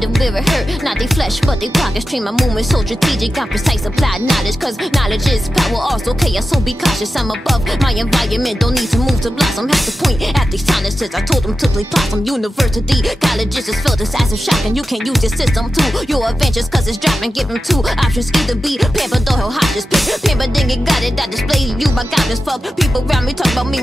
it where it hurt. Not they flesh, but they pockets. Train my movements so strategic. I'm precise, applied knowledge. Cause knowledge is power. Also chaos, so be cautious. I'm above my environment. Don't need to move to blossom. Have to point at these sinuses. I told them to play possum. University, colleges just felt this as a shock. And you can't use your system to your adventures. Cause it's dropping. Give them two options. Either be pampered or he'll hot just pick. Pampered, then you got it. I display you. My God, just fuck. People around me talk about me,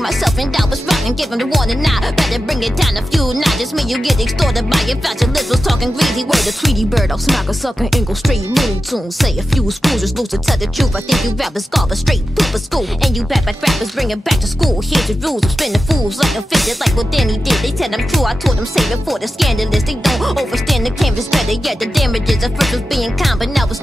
myself, and doubt was rocking. Give them the warning now. Better bring it down a few Not just Me, you get extorted by your. Your lips was talking greasy. Word the Tweety bird. I'll smack a sucker and go straight. Looney Tunes. Say a few screws lose to tell the truth. I think you rappers garbage straight poop school. And you back back rappers bring it back to school. Here's the rules. I'm spinning fools like a fidget, like what Danny did. They said I'm true. I told them save it for the scandalous. They don't overstand the canvas better yet. The damages at first was being kind, but now it's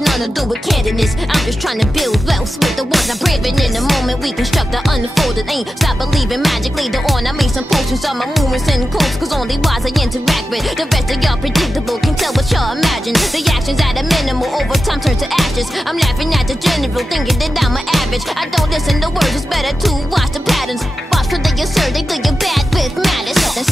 none to do with candidness. I'm just trying to build wealth with the ones I'm braving. In the moment we construct the unfolded. Ain't stop believing magic later on. I made some potions on my movements and codes. Cause only wise I interact with. The rest of y'all predictable. Can tell what y'all imagine. The actions at a minimal over time turn to ashes. I'm laughing at the general, thinking that I'm an average. I don't listen to words, it's better to watch the patterns. Watch for they assert they do you bad with malice. Nothing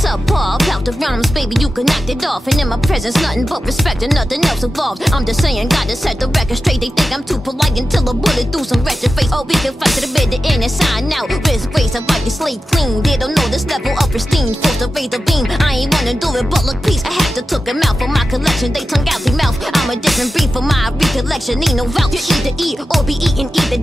subpar the rhymes, baby, you can knock it off. And in my presence, nothing but respect and nothing else involved. I'm just saying, gotta set the record straight. They think I'm too polite until a bullet through some wretched face. Oh, we can fight to the bitter end and sign out. With grace, I wipe your slate clean. They don't know this level of pristine. Forced to raise the beam. I ain't wanna do it, but look, peace. I have him out for my collection. They tongue out the mouth. I'm a different breed for my recollection. Need no vouch. You either eat or be eaten, either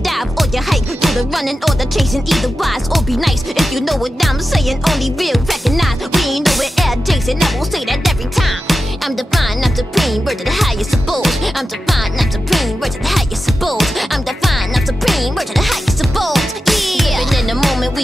dive or you hike. Do the running or the chasing, either wise or be nice. If you know what I'm saying, only real recognize. We ain't know it adjacent. I won't say that every time. I'm divine, I'm supreme, word to the highest suppose. I'm divine,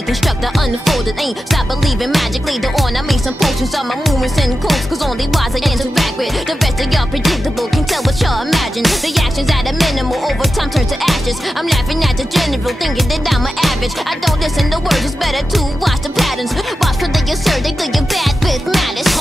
in the the unfolded. Ain't stop believing magic later on. I made some potions on my movements and codes, cause only wise I interact with. The rest of y'all predictable, can tell what y'all imagine. The actions at a minimal, over time turn to ashes. I'm laughing at the general, thinking that I'm an average. I don't listen to words, it's better to watch the patterns. Watch for they assert they do you bad with malice.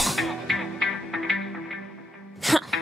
Huh.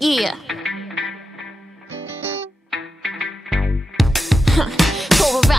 Yeah. Polarize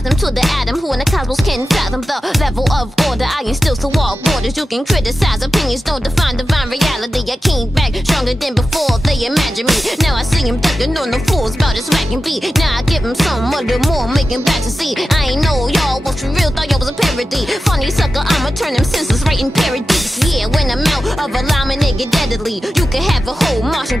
them to the atom, who in the cosmos can fathom the level of order. I instill to all You can criticize opinions, don't define divine reality. I came back stronger than before. They imagine me. Now I see him ducking on the fools about his whacking beat. Now I give him some a little more, making back to see. I ain't know y'all was for real, thought y'all was a parody. Funny sucker, I'ma turn them senses right in paradise. Yeah, when I'm out of alignment, get deadly. You could have a whole marching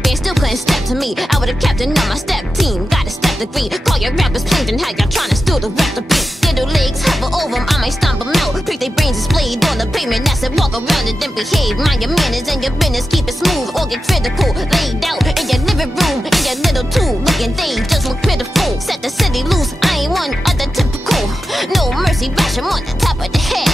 band, still couldn't step to me. I would've captain on my step team, got a step degree. Call your rappers plain how y'all trying to steal the rap recipe. Little legs hover over over 'em, I might stomp 'em out. Pick their brains displayed on the pavement. That's it, walk around and then behave. Mind your manners and your business, keep it smooth or get critical. Laid out in your living room, in your little tool. Looking, they just look pitiful. Set the city loose, I ain't one of the typical. No mercy, bash him on the top of the head.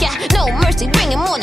Yeah, no mercy, bring him on